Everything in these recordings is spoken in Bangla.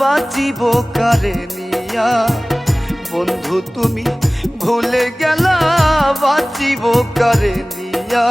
বাঁচিব কারে নিয়া? বন্ধু, তুমি ভুলে গেলা, বাঁচিব কারে নিয়া?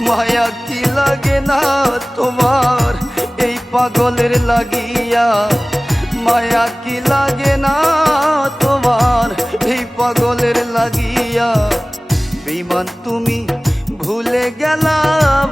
মায়া কি লাগে না তোমার? এই পাগলের লাগিয়া। মায়া কি লাগে না তোমার? এই পাগলের লাগিয়া। বেমান তুমি ভুলে গেলা,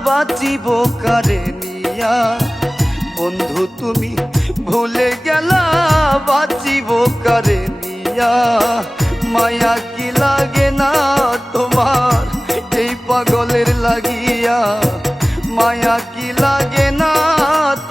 বাঁচিব কারে নিয়া? বন্ধু, তুমি ভুলে গেলা, বাঁচিব কারে নিয়া মায়া কি লাগে না তোমার? এই পাগলের লাগিয়া। মায়া কি লাগে না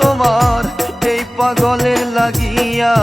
তোমার? এই পাগলের লাগিয়া।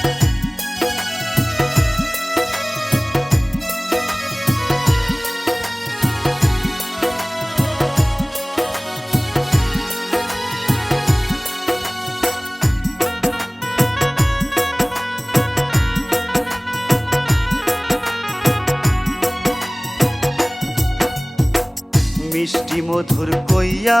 মিষ্টি মধুর কইয়া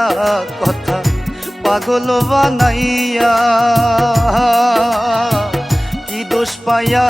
কথা, পাগল বানাইয়া। কি দোষ পাইয়া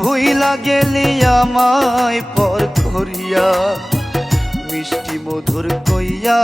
ভুইলা গেলি আমায় পর করিয়া। মিষ্টি মধুর কইয়া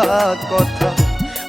কথা,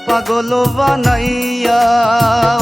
পাগল বানাইয়া।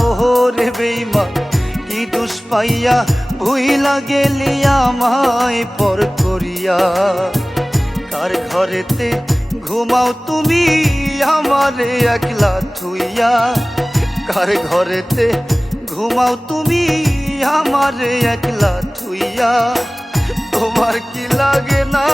ওহো রে বেইমা কি দোষ পাইয়া ভুইলা গেলি আমায় পর করিয়া। কার ঘরেতে ঘুমাও তুমি আমারে একলা থুইয়া। কার ঘরেতে ঘুমাও তুমি আমারে একলা থুইয়া। তোমার কি লাগে না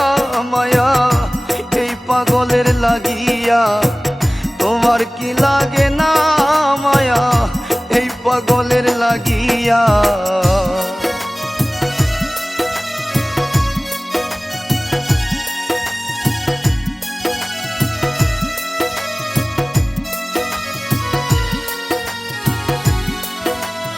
মায়া এই পাগলের লাগিয়া? তোমার কি লাগে না মায়া এই পাগলের লাগিয়া?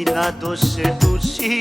বিনা দোষে দোষী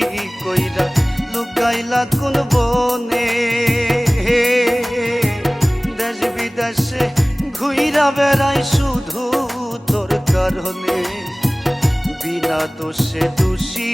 কইরা লুকাইলা কোন বনে। দেশ বিদেশে ঘুইরা বেড়াই শুধু তোর কারণে। বিনা দোষে দোষী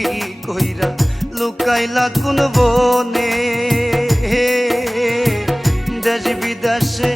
কইরা লুকাইলা কোন বনে। দেশ বিদেশে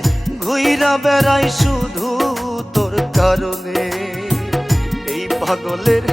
ঘুইরা বেড়াই শুধু তোর কারণে। এই পাগলের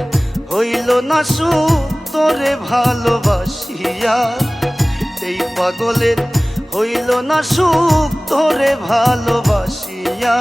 হইল না সুখ তোরে ভালোবাসিয়া। এই পাগলের হইল না সুখ তোরে ভালোবাসিয়া।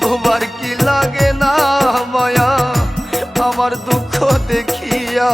তোমার কি লাগে না মায়া? আমার দুঃখ দেখিয়া।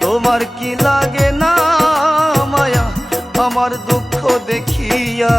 তোমার কি লাগে না মায়া? আমার দুঃখ দেখিয়া।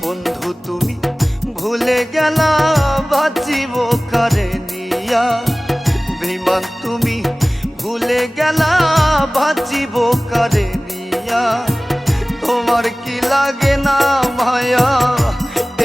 বন্ধু, তুমি ভুলে গেলা, বাঁচিব কারে নিয়া। বেমান তুমি ভুলে গেলা, বাঁচিব কারে নিয়া। তোমার কি লাগে না মায়া,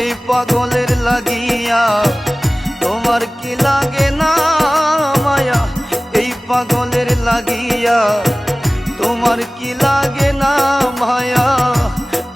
এই পাগলের লাগিয়া? তোমার কি লাগে না মায়া, এই পাগলের লাগিয়া? তোমার কি লাগে না মায়া,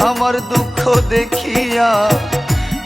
আমার দুঃখ দেখিয়া?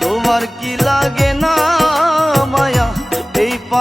তোমার কি লাগে না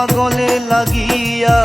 পাগলে লাগিয়া